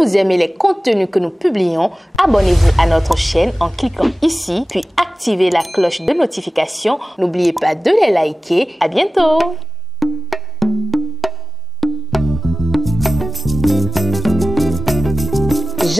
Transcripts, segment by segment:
vous aimez les contenus que nous publions, abonnez-vous à notre chaîne en cliquant ici, puis activez la cloche de notification. N'oubliez pas de les liker. À bientôt!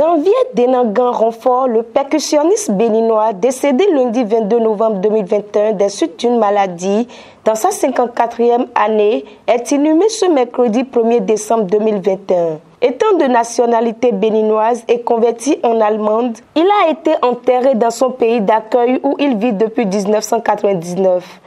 Janvier Denangan Renfort, le percussionniste béninois décédé lundi 22 novembre 2021 des suites d'une maladie dans sa 54e année, est inhumé ce mercredi 1er décembre 2021. Étant de nationalité béninoise et converti en allemande, il a été enterré dans son pays d'accueil où il vit depuis 1999.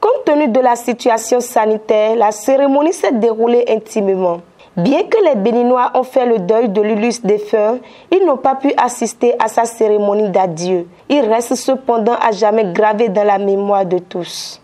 Compte tenu de la situation sanitaire, la cérémonie s'est déroulée intimement. Bien que les Béninois ont fait le deuil de l'illustre défunt, ils n'ont pas pu assister à sa cérémonie d'adieu. Il reste cependant à jamais gravé dans la mémoire de tous.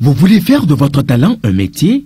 Vous voulez faire de votre talent un métier?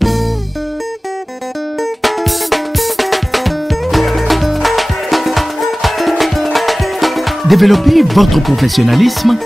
Développez votre professionnalisme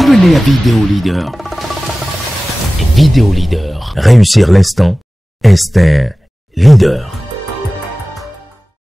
Venez à Vidéo Leader. Vidéo Leader. Réussir l'instant, instinct leader.